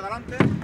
adelante.